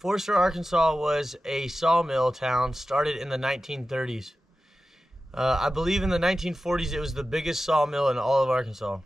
Forester, Arkansas was a sawmill town started in the 1930s. Uh, I believe in the 1940s it was the biggest sawmill in all of Arkansas.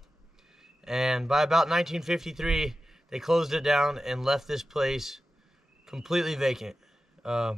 And by about 1953, they closed it down and left this place completely vacant. Uh,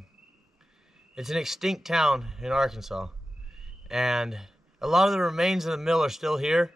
it's an extinct town in Arkansas. And a lot of the remains of the mill are still here.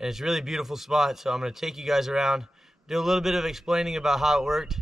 And it's a really beautiful spot. So I'm going to take you guys around, do a little bit of explaining about how it worked,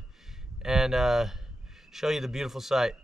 and uh, show you the beautiful site.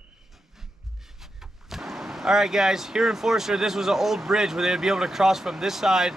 All right, guys, here in Forester, this was an old bridge where they would be able to cross from this side,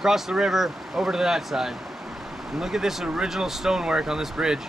cross the river, over to that side. And look at this original stonework on this bridge.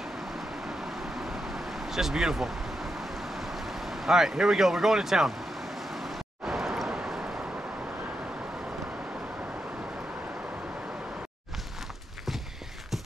It's just beautiful. All right, here we go. We're going to town.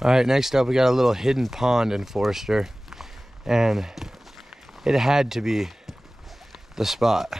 All right, next up, we got a little hidden pond in Forester. And it had to be the spot.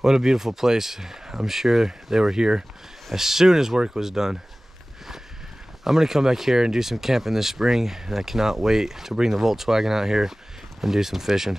What a beautiful place. I'm sure they were here as soon as work was done. I'm gonna come back here and do some camping this spring and I cannot wait to bring the Volkswagen out here and do some fishing.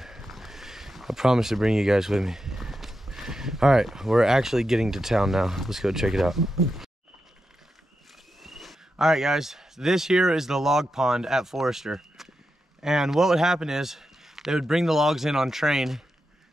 I promise to bring you guys with me. All right, we're actually getting to town now. Let's go check it out. All right, guys, this here is the log pond at Forester. And what would happen is they would bring the logs in on train.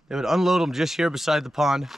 They would unload them just here beside the pond,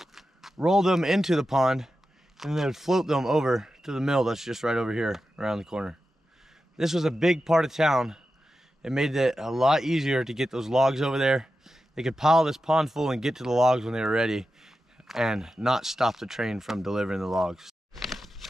roll them into the pond, and then they would float them over to the mill that's just right over here around the corner. This was a big part of town. It made it a lot easier to get those logs over there. They could pile this pond full and get to the logs when they were ready and not stop the train from delivering the logs.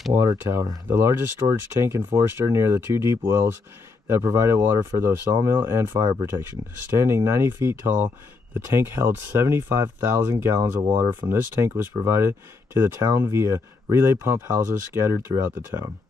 Water tower, the largest storage tank in Forester near the two deep wells that provided water for the sawmill and fire protection. Standing 90 feet tall, the tank held 75,000 gallons of water from this tank was provided to the town via relay pump houses scattered throughout the town.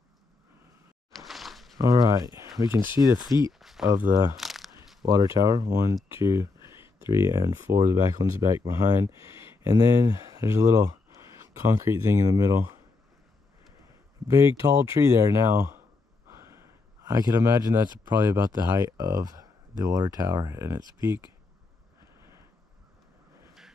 All right, we can see the feet of the water tower. One, two, three, and four. The back one's back behind. And then there's a little concrete thing in the middle. Big tall tree there now. I can imagine that's probably about the height of the water tower and its peak.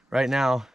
Right now,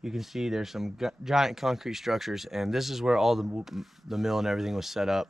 you can see there's some giant concrete structures and this is where all the, the mill and everything was set up.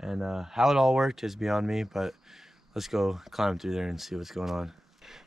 And uh, how it all worked is beyond me, but let's go climb through there and see what's going on.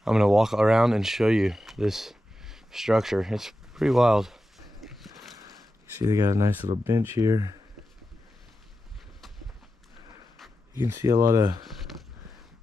I'm gonna walk around and show you this structure. It's pretty wild. See, they got a nice little bench here. You can see a lot of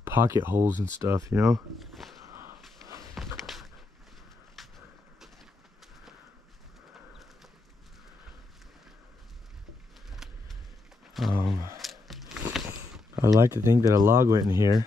pocket holes and stuff, you know? Um, I'd like to think that a log went in here.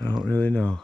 I don't really know.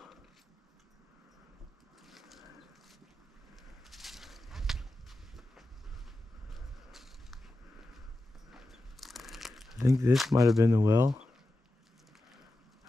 I think this might have been the well.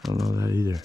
I don't know that either.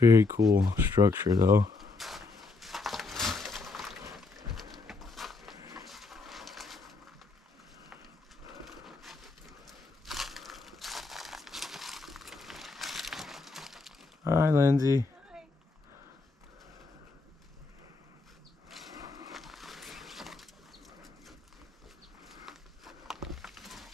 Very cool structure though.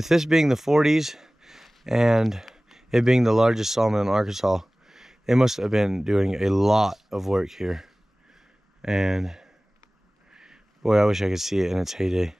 With this being the 40s and it being the largest sawmill in Arkansas, they must have been doing a lot of work here. And boy, I wish I could see it in its heyday.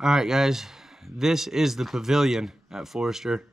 All right, guys, this is the pavilion at Forester.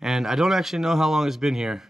And I don't actually know how long it's been here,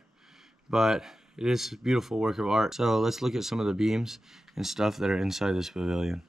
but it is a beautiful work of art. So let's look at some of the beams and stuff that are inside this pavilion.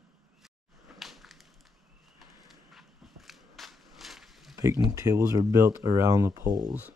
Picnic tables are built around the poles,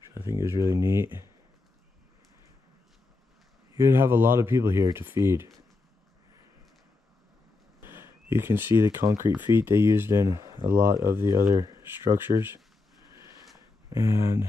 which I think is really neat. You would have a lot of people here to feed. You can see the concrete feet they used in a lot of the other structures. And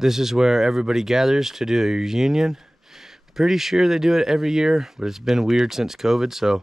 This is where everybody gathers to do a reunion. Pretty sure they do it every year, but it's been weird since COVID, so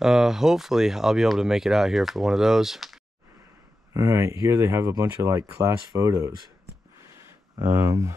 uh, hopefully I'll be able to make it out here for one of those. All right, here they have a bunch of like class photos. Um,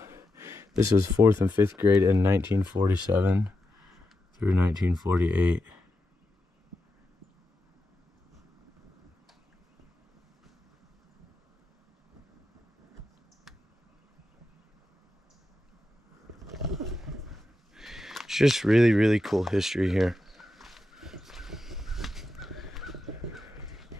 this was fourth and fifth grade in 1947 through 1948. Just really, really cool history here.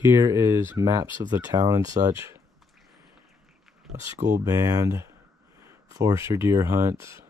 Here is maps of the town and such. A school band, Forester deer hunts.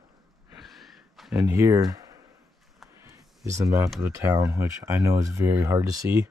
And here is the map of the town, which I know is very hard to see.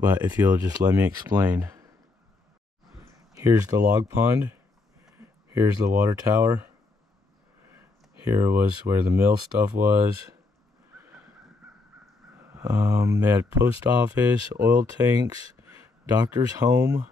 But if you'll just let me explain. Here's the log pond. Here's the water tower. Here was where the mill stuff was. Um, they had post office, oil tanks, doctor's home,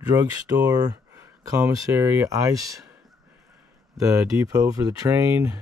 drugstore, commissary, ice, the depot for the train,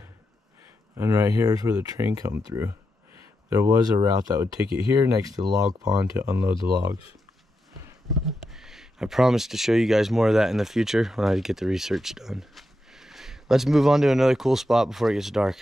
and right here is where the train come through. There was a route that would take it here next to the log pond to unload the logs. I promise to show you guys more of that in the future when I get the research done. Let's move on to another cool spot before it gets dark.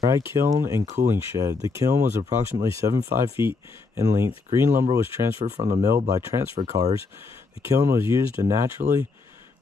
Dry kiln and cooling shed. The kiln was approximately 75 feet in length. Green lumber was transferred from the mill by transfer cars. The kiln was used to naturally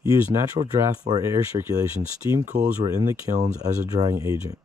use natural draft for air circulation. Steam coils were in the kilns as a drying agent.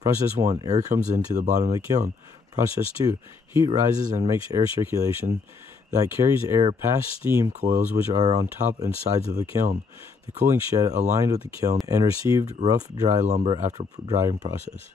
Process 1. Air comes into the bottom of the kiln. Process 2. Heat rises and makes air circulation that carries air past steam coils which are on top and sides of the kiln. The cooling shed aligned with the kiln and received rough dry lumber after drying process.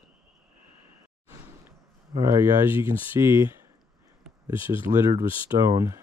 Alright guys, you can see this is littered with stone.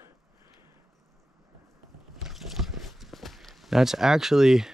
That's actually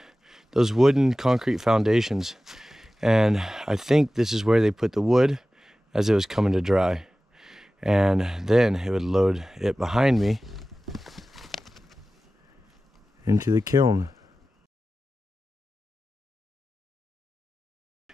those wooden concrete foundations. And I think this is where they put the wood as it was coming to dry. And then it would load it behind me into the kiln.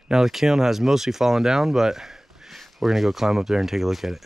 Now the kiln has mostly fallen down, but we're gonna go climb up there and take a look at it.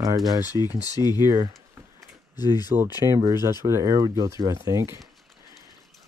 All right, guys, so you can see here, these little chambers. That's where the air would go through, I think.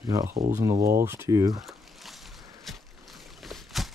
We got holes in the walls, too.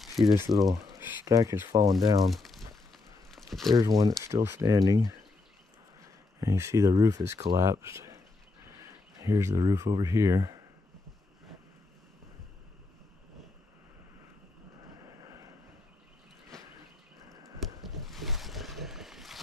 See, this little stack has fallen down. There's one that's still standing. And you see the roof has collapsed. Here's the roof over here.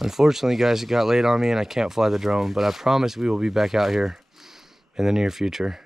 Unfortunately, guys, it got late on me and I can't fly the drone, but I promise we will be back out here in the near future.